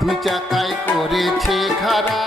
দুই চাকায় করেছে খারা।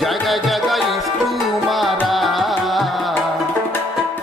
জায়গায় জায়গায় স্ক্রু মারা।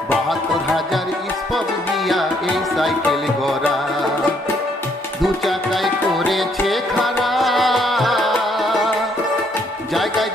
বাহাত্তর হাজার স্পক দিয়া এই সাইকেল গড়া। দু চাকায় করেছে খারা। জায়গায়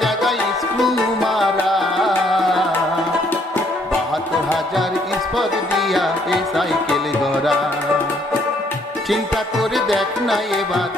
চিন্তা করে দেখ না এবার,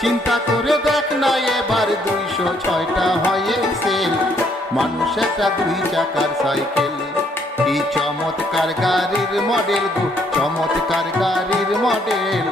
চিন্তা করে দেখ না এবার দুইশো ছয়টা হয় সেল মানুষ একটা দুই চাকার সাইকেল। কি চমৎকার গাড়ির মডেল গো, চমৎকার গাড়ির মডেল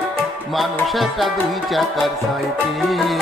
মানুষ একটা দুই চাকার সাইকেল।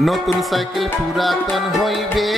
নতুন সাইকেল পুরাতন হইবে।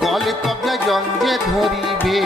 কলে কবলা জঙ্গে ধরিবে।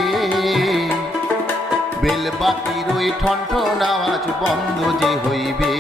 বেল বাতির ওই ঠনঠন আওয়াজ বন্ধ যে হইবে।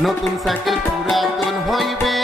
নতুন সাইকেল পুরাতন হইবে।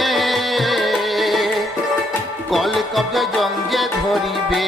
কল কবজা জঙ্গে ধরিবে।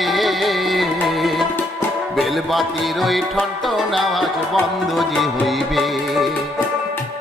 বেল বাতির ওই ঠনঠন আওয়াজ বন্ধ যে হইবে।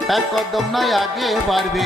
এক কদম নয় আগে পারবে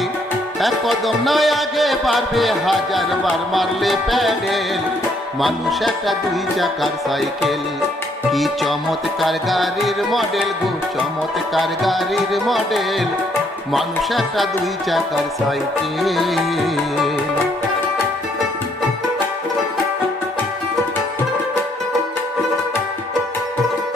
এক কদম নাই আগে পারবে হাজার বার মারলে প্যাডেল। মানুষ একটা দুই চাকার সাইকেল। কি চমৎকার গাড়ির মডেল গো, চমৎকার গাড়ির মডেল। মানুষ একটা দুই চাকার সাইকেল।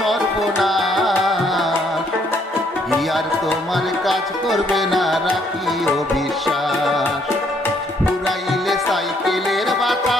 সর্বনাশ। ইয়ার তোমার কাজ করবে না, রাখি বিশ্বাস ফুরাইলে সাইকেলের বাতাস।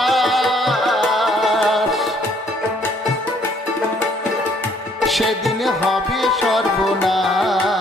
সেদিন হবে সর্বনাশ।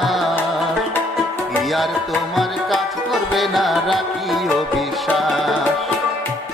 ইয়ার তোমার কাজ করবে না রাখিও বিশ্বাস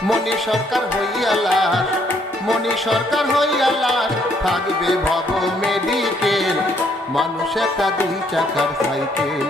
মনি সরকার হইয়া লাশ, মনি সরকার হইয়া লাশ। থাকবে ভব মেডিকেল মানুষ একটা দুই চাকার সাইকেল।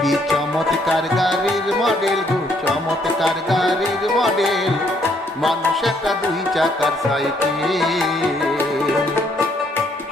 কি চমৎকার গাড়ির মডেল গো, চমৎকার গাড়ির মডেল মানুষ একটা দুই চাকার সাইকেল।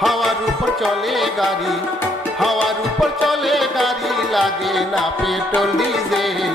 হাওয়ার উপর চলে গাড়ি, হাওয়ার উপর চলে গাড়ি, লাগে না পেট্রোল ডিজেল।